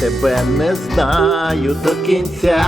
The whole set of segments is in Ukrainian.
тебе не знаю до кінця.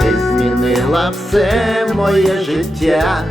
Ти змінила все моє життя.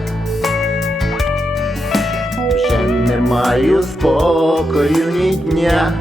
Вже не маю спокою ні дня.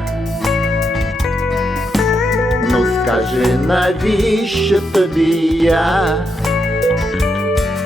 Ну скажи, навіщо тобі я?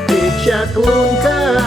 Ти чаклунка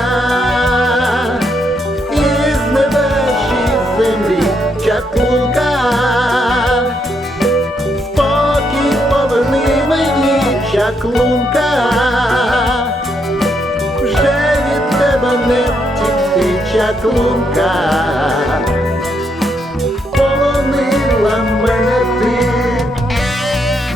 втікти,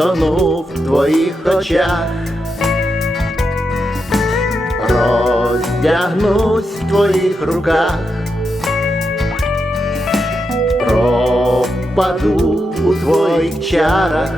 тону в твоїх очах, роздягнусь в твоїх руках, пропаду у твоїх чарах,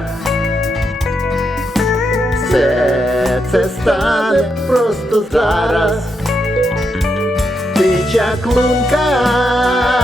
все це стане просто зараз. Ти чаклунка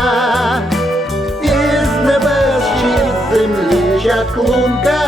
чаклунка,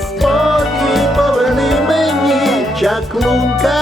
спокій поверни мені, чаклунка,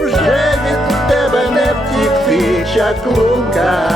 вже від тебе не втікти, чаклунка,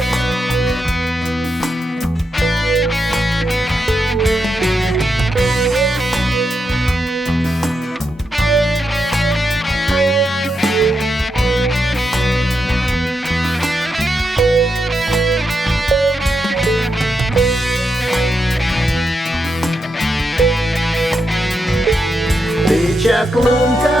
Ти чаклунка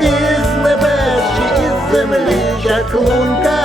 із небес із землі чаклунка,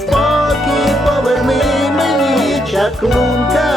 спокій поверни мені, чаклунка,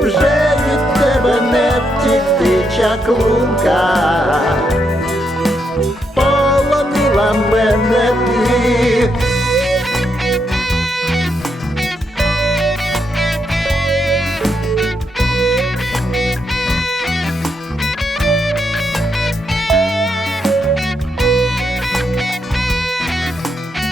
вже від тебе не втікти, чаклунка,